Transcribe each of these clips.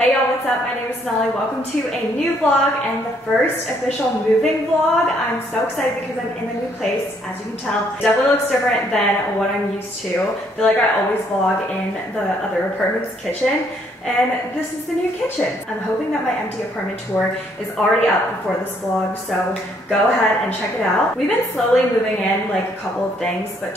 Hey y'all, what's up? My name is Sonali. Welcome to a new vlog and the first official moving vlog. I'm so excited because I'm in a new place, as you can tell. It definitely looks different than what I'm used to. I feel like I always vlog in the other apartment's kitchen and this is the new kitchen. I'm hoping that my empty apartment tour is already up before this vlog, so go ahead and check it out. We've been slowly moving in like a couple of things, but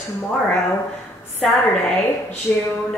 tomorrow, Saturday, June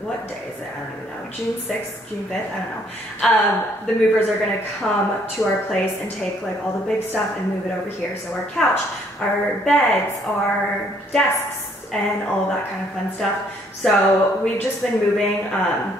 what day is it? I don't even know. June 6th, June 5th, I don't know. Um, the movers are gonna come to our place and take like all the big stuff and move it over here. So our couch, our beds, our desks, and all that kind of fun stuff. So we've just been moving um,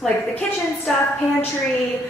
like the kitchen stuff, pantry,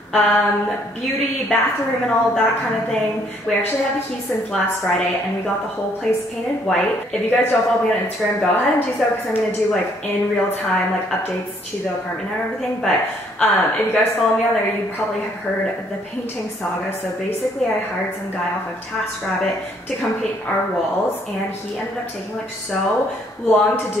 um, beauty, bathroom, and all that kind of thing. We actually had the since last Friday and we got the whole place painted white. If you guys don't follow me on Instagram, go ahead and do so because I'm gonna do like in real time like updates to the apartment and everything. But um, if you guys follow me on there, you probably have heard the painting saga. So basically I hired some guy off of TaskRabbit to come paint our walls and he ended up taking like so long to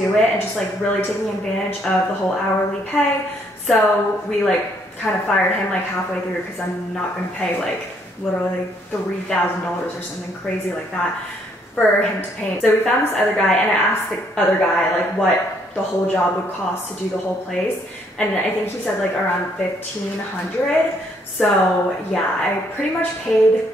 do it and just like really taking advantage of the whole hourly pay. So we like kind of fired him like halfway through because I'm not going to pay like literally $3,000 or something crazy like that for him to paint. So we found this other guy and I asked the other guy like what the whole job would cost to do the whole place. And I think he said like around 1500 So yeah, I pretty much paid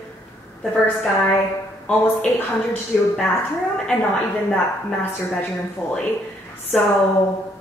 the first guy almost 800 to do a bathroom and not even that master bedroom fully. So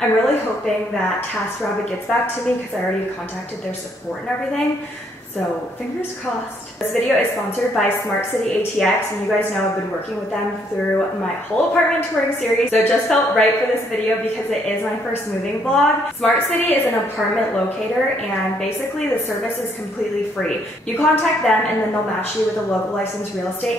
I'm really hoping that TaskRabbit gets back to me because I already contacted their support and everything. So fingers crossed. This video is sponsored by Smart City ATX and you guys know I've been working with them through my whole apartment touring series. So it just felt right for this video because it is my first moving vlog. Smart City is an apartment locator and basically the service is completely free. You contact them and then they'll match you with a local licensed real estate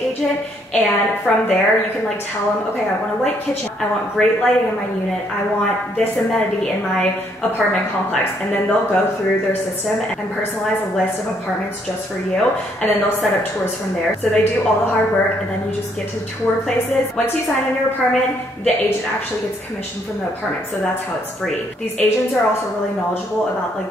agent and from there you can like tell them, okay, I want a white kitchen, I want great lighting in my unit, I want this amenity in my apartment complex and then they'll go through their system and personalize a list of apartments just for you and then they'll set up tours from there. So they do all the hard work and then you just get to tour places. Once you sign in your apartment, the agent actually gets commission from the apartment. So that's how it's free. These agents are also really knowledgeable about like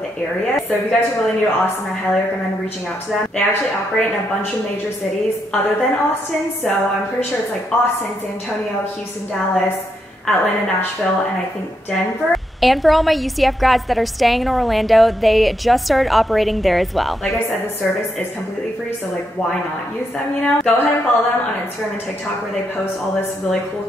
the area. So if you guys are really new to Austin, I highly recommend reaching out to them. They actually operate in a bunch of major cities other than Austin. So I'm pretty sure it's like Austin, San Antonio, Houston, Dallas, Atlanta, Nashville, and I think Denver. And for all my UCF grads that are staying in Orlando, they just started operating there as well. Like I said, the service is completely free, so like why not use them, you know? Go ahead and follow them on Instagram and TikTok where they post all this really cool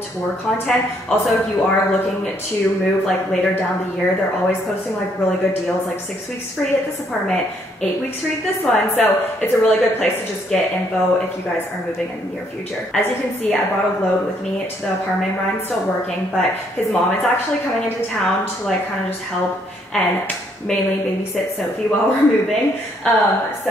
tour content. Also, if you are looking to move like later down the year, they're always posting like really good deals, like six weeks free at this apartment, eight weeks free at this one. So it's a really good place to just get info if you guys are moving in the near future. As you can see, I brought a load with me to the apartment. Ryan's still working, but his mom is actually coming into town to like kind of just help and mainly babysit Sophie while we're moving. Um, so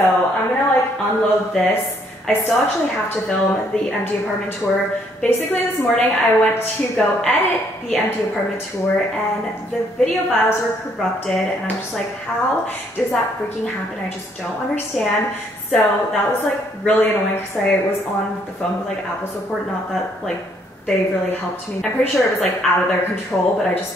I'm gonna like unload this. I still actually have to film the empty apartment tour. Basically this morning I went to go edit the empty apartment tour and the video files were corrupted and I'm just like, how does that freaking happen? I just don't understand. So that was like really annoying because I was on the phone with like Apple support, not that like they really helped me. I'm pretty sure it was like out of their control, but I just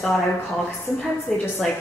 thought I would call because sometimes they just like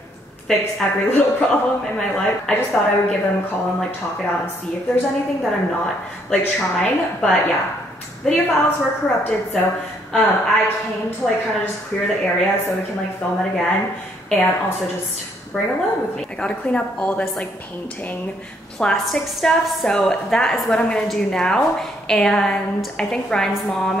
fix every little problem in my life. I just thought I would give them a call and like talk it out and see if there's anything that I'm not like trying. But yeah, video files were corrupted. So um, I came to like kind of just clear the area so we can like film it again and also just bring a load with me. I gotta clean up all this like painting plastic stuff. So that is what I'm gonna do now. And I think Ryan's mom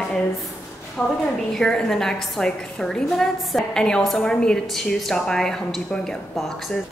is probably gonna be here in the next like 30 minutes. And he also wanted me to stop by Home Depot and get boxes.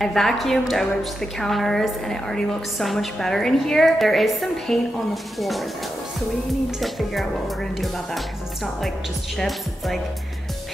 I vacuumed, I wiped the counters, and it already looks so much better in here. There is some paint on the floor though, so we need to figure out what we're gonna do about that because it's not like just chips, it's like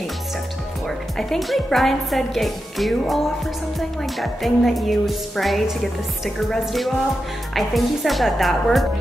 paint stuff to the floor. I think like Ryan said get goo off or something, like that thing that you spray to get the sticker residue off. I think he said that that worked.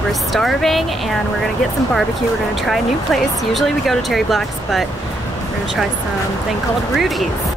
We're starving and we're gonna get some barbecue. We're gonna try a new place. Usually we go to Terry Black's, but we're gonna try something called Rudy's.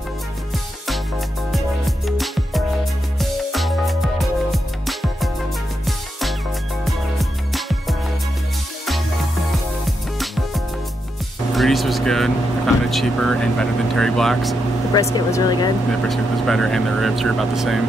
Good. I found it cheaper and better than Terry Black's. The brisket was really good. The brisket was better and the ribs are about the same.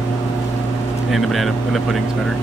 And the banana and the pudding is better.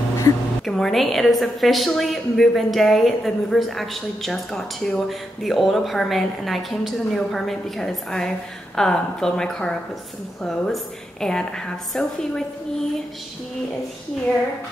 Good morning. It is officially move-in day. The movers actually just got to the old apartment and I came to the new apartment because I um, filled my car up with some clothes and I have Sophie with me. She is here.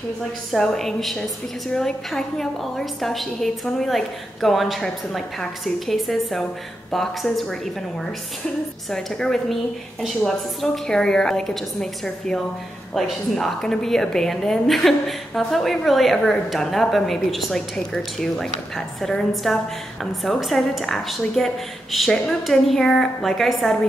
She was like so anxious because we were like packing up all our stuff. She hates when we like go on trips and like pack suitcases. So boxes were even worse. so I took her with me and she loves this little carrier. Like it just makes her feel like she's not gonna be abandoned. not that we've really ever done that, but maybe just like take her to like a pet sitter and stuff. I'm so excited to actually get shit moved in here. Like I said, we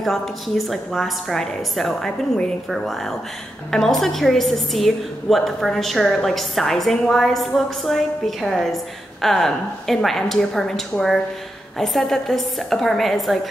got the keys like last Friday, so I've been waiting for a while. I'm also curious to see what the furniture like sizing wise looks like because um, in my empty apartment tour, I said that this apartment is like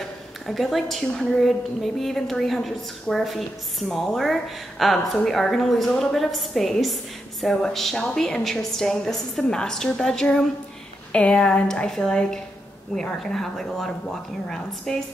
a good like 200, maybe even 300 square feet smaller. Um, so we are gonna lose a little bit of space. So shall be interesting. This is the master bedroom and I feel like we aren't gonna have like a lot of walking around space.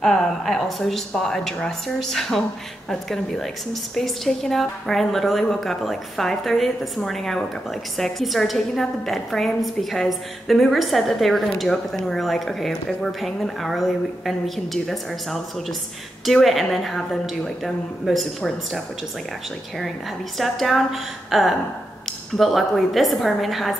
Um, I also just bought a dresser, so that's gonna be like some space taken up. Ryan literally woke up at like 5.30 this morning. I woke up at like six. He started taking out the bed frames because the movers said that they were gonna do it, but then we were like, okay, if, we're paying them hourly and we can do this ourselves, we'll just do it and then have them do like the most important stuff, which is like actually carrying the heavy stuff down. Um, but luckily this apartment has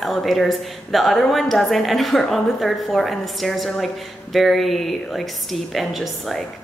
elevators. The other one doesn't and we're on the third floor and the stairs are like very like steep and just like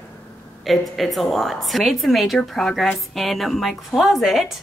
it, it's a lot. So made some major progress in my closet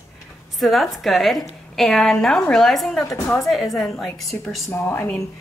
so that's good. And now I'm realizing that the closet isn't like super small. I mean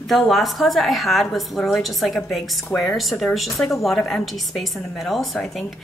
the last closet I had was literally just like a big square so there was just like a lot of empty space in the middle. So I think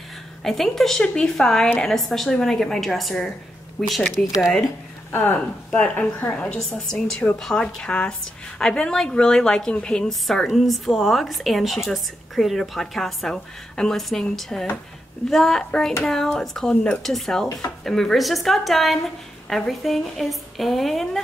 I think this should be fine and especially when I get my dresser we should be good um, but I'm currently just listening to a podcast. I've been like really liking Payton Sartain's vlogs and she just created a podcast so I'm listening to that right now. It's called Note to Self. The movers just got done. Everything is in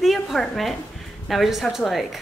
the apartment. Now we just have to like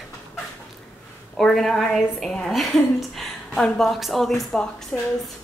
organize and unbox all these boxes.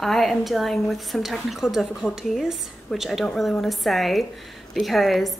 I am dealing with some technical difficulties, which I don't really want to say because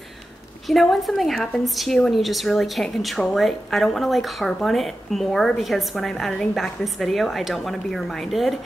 you know when something happens to you and you just really can't control it i don't want to like harp on it more because when i'm editing back this video i don't want to be reminded.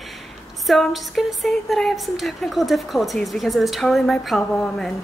So i'm just gonna say that i have some technical difficulties because it was totally my problem and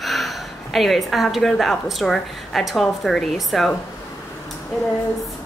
anyways i have to go to the apple store at 12:30. so it is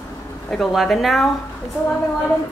like 11 now? It's 11 11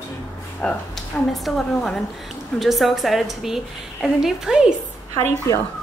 oh i missed 11 11 i'm just so excited to be in the new place. How do you feel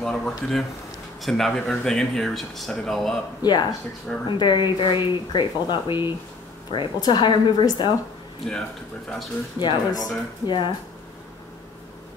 a lot of work to do. So now we have everything in here, we just have to set it all up. Yeah. It takes forever. I'm very, very grateful that we were able to hire movers though. Yeah, it took way faster. Yeah, it was, yeah.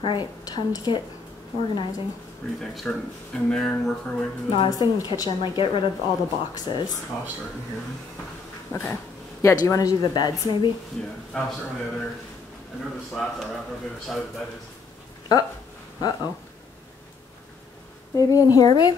All right, time to get organizing. What do you think? Start in there and work our way through the No, I was thinking kitchen, like get rid of all the boxes. I'll start in here. Okay. Yeah, do you want to do the beds maybe? Yeah. I'll start on the other. I know the slats are out on the other side of the bed is. Oh, uh-oh. Maybe in here, babe?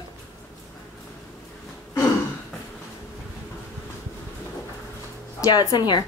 yeah, it's in here.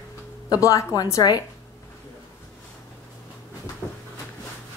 The black ones, right?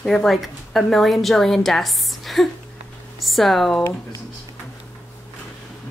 We have like a million jillion desks. so, Business.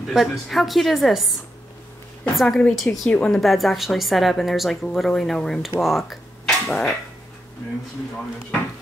but Business how cute is this? It's not gonna be too cute when the bed's actually set up and there's like literally no room to walk. But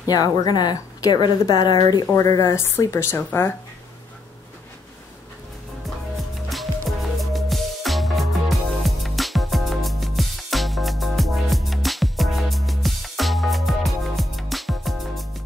yeah, we're gonna get rid of the bed. I already ordered a sleeper sofa.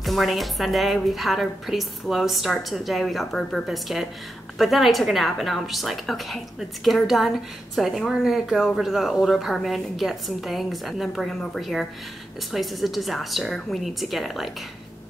Good morning, it's Sunday. We've had a pretty slow start to the day. We got Bird Bird Biscuit, but then I took a nap and now I'm just like, okay, let's get her done. So I think we're gonna go over to the older apartment and get some things and then bring them over here. This place is a disaster. We need to get it like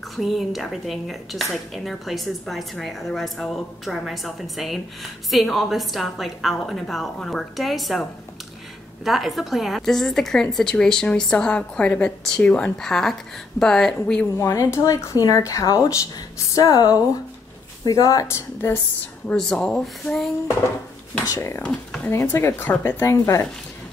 cleaned everything just like in their places by tonight. Otherwise I will drive myself insane seeing all this stuff like out and about on a work day. So that is the plan. This is the current situation. We still have quite a bit to unpack, but we wanted to like clean our couch. So we got this Resolve thing. Let me show you. I think it's like a carpet thing, but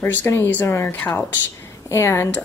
we're just gonna use it on our couch. And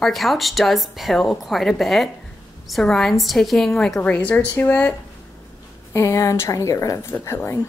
our couch does pill quite a bit. So Ryan's taking like a razor to it and trying to get rid of the pilling.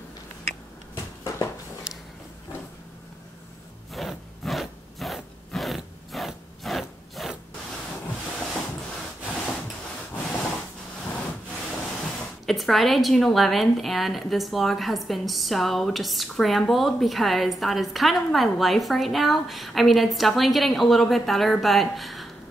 Friday, June 11th, and this vlog has been so just scrambled because that is kind of my life right now. I mean, it's definitely getting a little bit better, but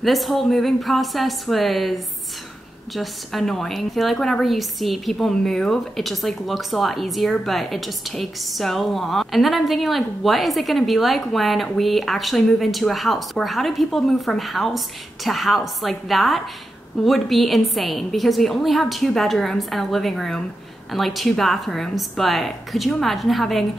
this whole moving process was just annoying. I feel like whenever you see people move, it just like looks a lot easier, but it just takes so long. And then I'm thinking like, what is it gonna be like when we actually move into a house? Or how do people move from house to house? Like that would be insane because we only have two bedrooms and a living room and like two bathrooms, but could you imagine having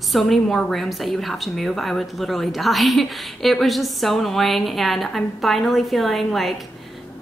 so many more rooms that you would have to move? I would literally die. it was just so annoying and I'm finally feeling like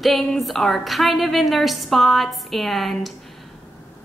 things are kind of in their spots and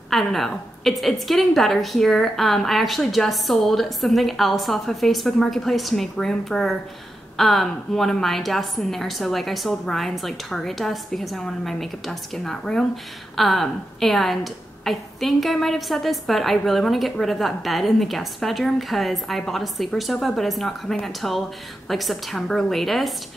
I don't know. It's, it's getting better here. Um, I actually just sold something else off of Facebook Marketplace to make room for um, one of my desks in there. So like I sold Ryan's like Target desk because I wanted my makeup desk in that room. Um, and I think I might have said this, but I really want to get rid of that bed in the guest bedroom because I bought a sleeper sofa, but it's not coming until like September latest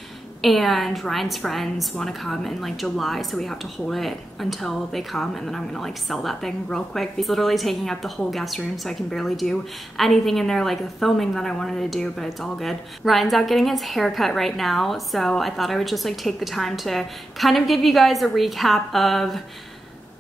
and Ryan's friends want to come in like July so we have to hold it until they come and then I'm gonna like sell that thing real quick. It's literally taking up the whole guest room so I can barely do anything in there like the filming that I wanted to do but it's all good. Ryan's out getting his haircut right now so I thought I would just like take the time to kind of give you guys a recap of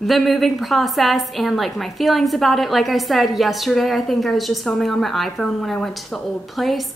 the moving process and like my feelings about it. Like I said yesterday, I think I was just filming on my iPhone when I went to the old place.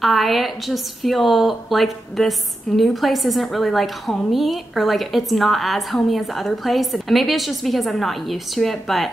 I just feel like this new place isn't really like homey or like it's not as homey as the other place. And maybe it's just because I'm not used to it, but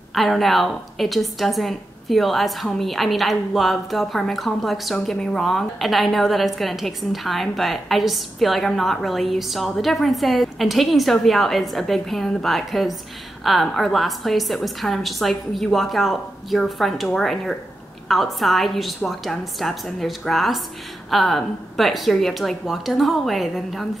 I don't know. It just doesn't feel as homey. I mean, I love the apartment complex, don't get me wrong. And I know that it's gonna take some time, but I just feel like I'm not really used to all the differences. And taking Sophie out is a big pain in the butt because um, our last place, it was kind of just like you walk out your front door and you're outside you just walk down the steps and there's grass um, but here you have to like walk down the hallway then down the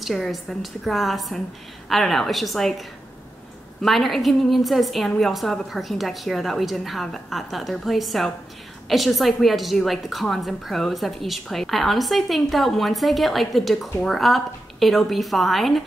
stairs then to the grass and I don't know it's just like minor inconveniences and we also have a parking deck here that we didn't have at the other place so it's just like we had to do like the cons and pros of each place. I honestly think that once I get like the decor up it'll be fine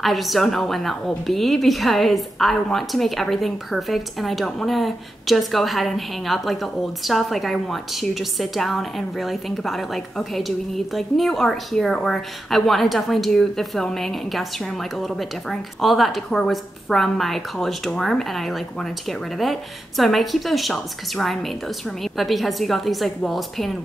I just don't know when that will be because I want to make everything perfect and I don't want to just go ahead and hang up like the old stuff. Like I want to just sit down and really think about it like, okay, do we need like new art here? Or I want to definitely do the filming and guest room like a little bit different. All that decor was from my college dorm and I like wanted to get rid of it. So I might keep those shelves because Ryan made those for me. But because we got these like walls painted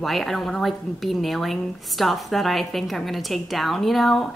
white, I don't want to like be nailing stuff that I think I'm going to take down, you know?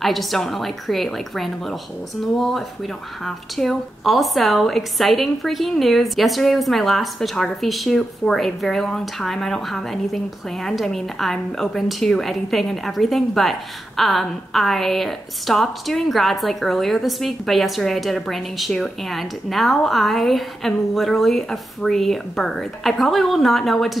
I just don't wanna like create like random little holes in the wall if we don't have to. Also, exciting freaking news. Yesterday was my last photography shoot for a very long time. I don't have anything planned. I mean, I'm open to anything and everything, but um, I stopped doing grads like earlier this week, but yesterday I did a branding shoot and now I am literally a free bird. I probably will not know what to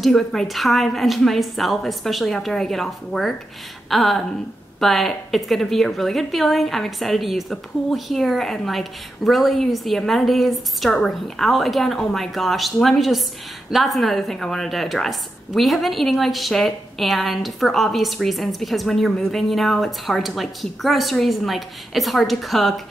do with my time and myself, especially after I get off work. Um, but it's gonna be a really good feeling. I'm excited to use the pool here and like really use the amenities, start working out again. Oh my gosh, let me just, that's another thing I wanted to address. We have been eating like shit and for obvious reasons because when you're moving, you know, it's hard to like keep groceries and like it's hard to cook.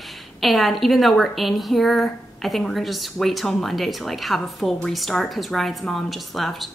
And even though we're in here, I think we're gonna just wait till Monday to like have a full restart because Ryan's mom just left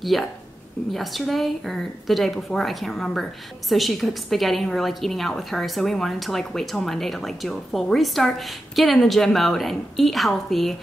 yet yesterday or the day before, I can't remember. So she cooked spaghetti and we were like eating out with her. So we wanted to like wait till Monday to like do a full restart, get in the gym mode and eat healthy.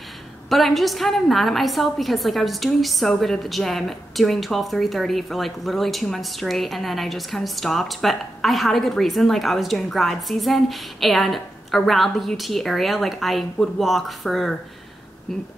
But I'm just kind of mad at myself because like I was doing so good at the gym, doing 12, 30, 30 for like literally two months straight. And then I just kind of stopped, but I had a good reason. Like I was doing grad season and around the UT area. Like I would walk for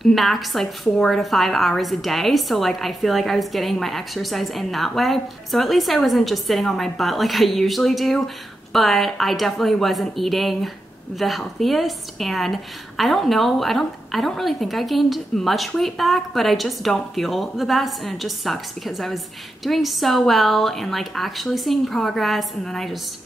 max like four to five hours a day. So like I feel like I was getting my exercise in that way. So at least I wasn't just sitting on my butt like I usually do, but I definitely wasn't eating the healthiest and I don't know I don't I don't really think I gained much weight back but I just don't feel the best and it just sucks because I was doing so well and like actually seeing progress and then I just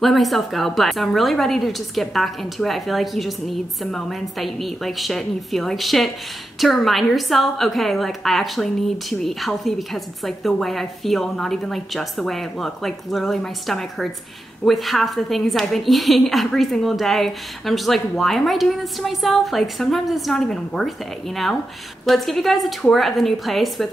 let myself go. But so I'm really ready to just get back into it. I feel like you just need some moments that you eat like shit and you feel like shit to remind yourself, okay, like I actually need to eat healthy because it's like the way I feel, not even like just the way I look. Like literally my stomach hurts with half the things I've been eating every single day. And I'm just like, why am I doing this to myself? Like sometimes it's not even worth it, you know? Let's give you guys a tour of the new place with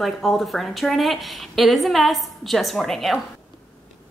like all the furniture in it. It is a mess, just warning you.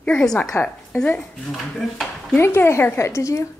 Your hair's not cut, is it? You, you didn't get a haircut, did you?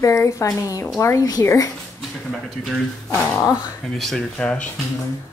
Very funny. Why are you here? You can come back at 2.30. Aw. And you say your cash.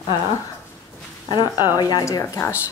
Uh, I don't, oh yeah, I do have cash.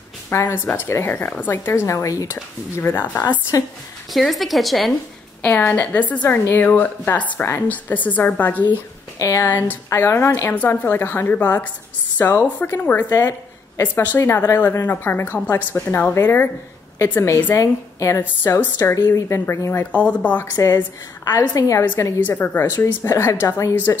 Ryan was about to get a haircut. I was like, there's no way you, you were that fast. Here's the kitchen. And this is our new best friend. This is our buggy. And I got it on Amazon for like a hundred bucks. So freaking worth it. Especially now that I live in an apartment complex with an elevator. It's amazing and it's so sturdy. We've been bringing like all the boxes. I was thinking I was gonna use it for groceries, but I've definitely used it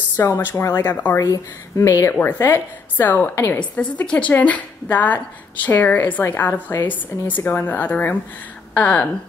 so much more. Like I've already made it worth it. So anyways, this is the kitchen. That chair is like out of place. It needs to go in the other room. Um,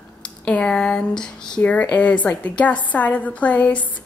and here is like the guest side of the place.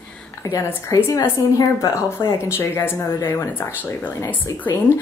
Again, it's crazy messy in here, but hopefully I can show you guys another day when it's actually really nicely clean.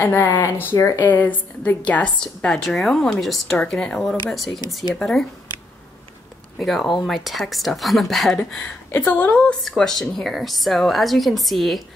And then here is the guest bedroom. Let me just darken it a little bit so you can see it better. We got all my tech stuff on the bed. It's a little squished in here. So as you can see,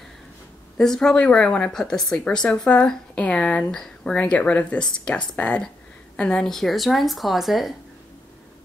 this is probably where I want to put the sleeper sofa and we're going to get rid of this guest bed. And then here's Ryan's closet.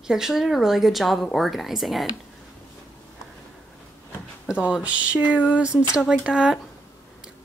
He actually did a really good job of organizing it with all of shoes and stuff like that.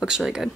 Looks really good.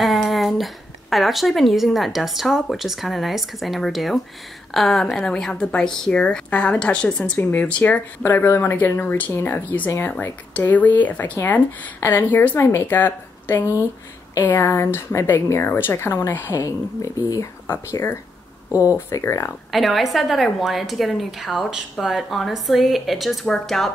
And I've actually been using that desktop, which is kind of nice because I never do. Um, and then we have the bike here. I haven't touched it since we moved here, but I really want to get in a routine of using it like daily if I can. And then here's my makeup thingy and my big mirror, which I kind of want to hang maybe up here we'll figure it out. I know I said that I wanted to get a new couch, but honestly, it just worked out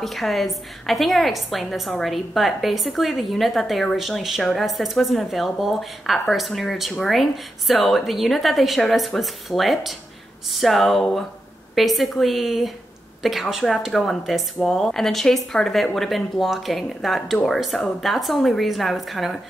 because I think I explained this already, but basically the unit that they originally showed us, this wasn't available at first when we were touring. So the unit that they showed us was flipped. So basically the couch would have to go on this wall and the chaise part of it would have been blocking that door. So that's the only reason I was kind of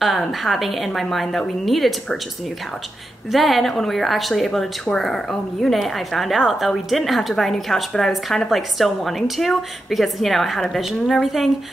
um, having in my mind that we needed to purchase a new couch. Then when we were actually able to tour our own unit, I found out that we didn't have to buy a new couch, but I was kind of like still wanting to because, you know, I had a vision and everything.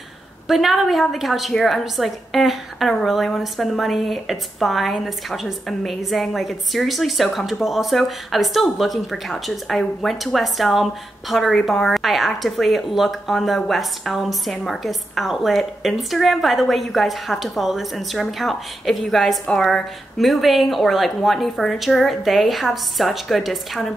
But now that we have the couch here, I'm just like, eh, I don't really want to spend the money. It's fine. This couch is amazing. Like, it's seriously so comfortable. Also, I was still looking for couches. I went to West Elm, Pottery Barn. I actively look on the West Elm San Marcos outlet Instagram. By the way, you guys have to follow this Instagram account if you guys are moving or like want new furniture. They have such good discounted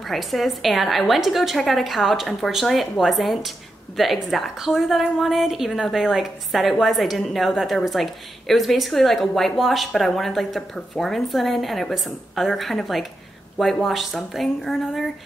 prices. And I went to go check out a couch. Unfortunately, it wasn't the exact color that I wanted, even though they like said it was. I didn't know that there was like, it was basically like a whitewash, but I wanted like the performance linen and it was some other kind of like whitewash something or another.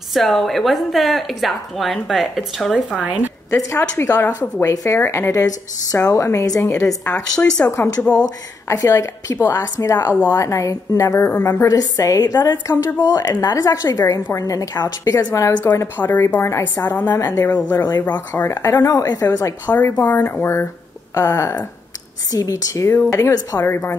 So it wasn't the exact one, but it's totally fine. This couch we got off of Wayfair and it is so amazing. It is actually so comfortable. I feel like people ask me that a lot and I never remember to say that it's comfortable. And that is actually very important in a couch because when I was going to Pottery Barn, I sat on them and they were literally rock hard. I don't know if it was like Pottery Barn or uh, CB2. I think it was Pottery Barn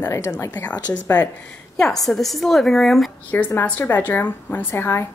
that I didn't like the couches, but yeah, so this is the living room. Here's the master bedroom. Wanna say hi?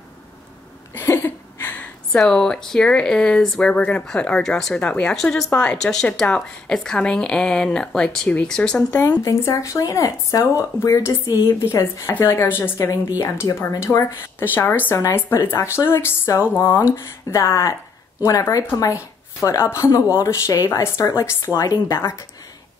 so here is where we're gonna put our dresser that we actually just bought. It just shipped out. It's coming in like two weeks or something. Things are actually in it. So weird to see because I feel like I was just giving the empty apartment tour. The shower is so nice, but it's actually like so long that whenever I put my foot up on the wall to shave, I start like sliding back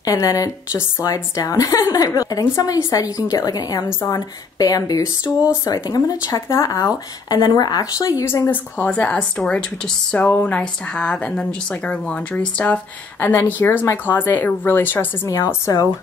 and then it just slides down. and I, really, I think somebody said you can get like an Amazon bamboo stool, so I think I'm gonna check that out. And then we're actually using this closet as storage, which is so nice to have, and then just like our laundry stuff. And then here's my closet. It really stresses me out, so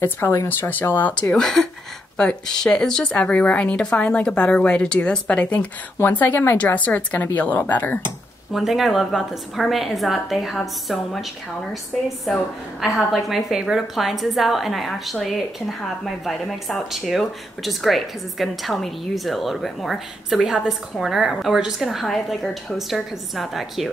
it's probably gonna stress y'all out too. but shit is just everywhere. I need to find like a better way to do this, but I think once I get my dresser, it's gonna be a little better. One thing I love about this apartment is that they have so much counter space. So I have like my favorite appliances out and I actually can have my Vitamix out too, which is great because it's gonna tell me to use it a little bit more. So we have this corner and we're just gonna hide like our toaster because it's not that cute.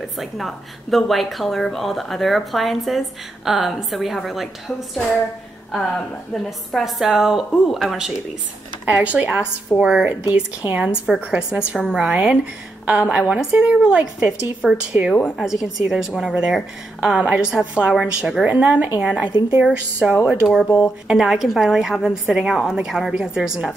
It's like not the white color of all the other appliances. Um, so we have our like toaster, um, the Nespresso. Ooh, I wanna show you these. I actually asked for these cans for Christmas from Ryan. Um, I want to say they were like 50 for two. As you can see, there's one over there. Um, I just have flour and sugar in them, and I think they are so adorable. And now I can finally have them sitting out on the counter because there's enough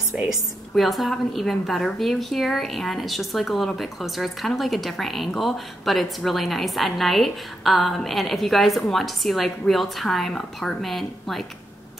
space. We also have an even better view here, and it's just like a little bit closer. It's kind of like a different angle, but it's really nice at night. Um, and if you guys want to see like real-time apartment, like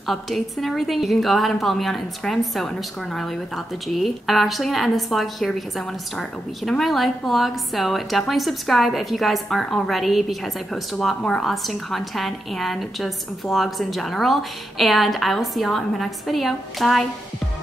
updates and everything, you can go ahead and follow me on Instagram, so underscore gnarly without the G. I'm actually gonna end this vlog here because I wanna start a weekend of my life vlog, so definitely subscribe if you guys aren't already because I post a lot more Austin content and just vlogs in general. And I will see y'all in my next video. Bye.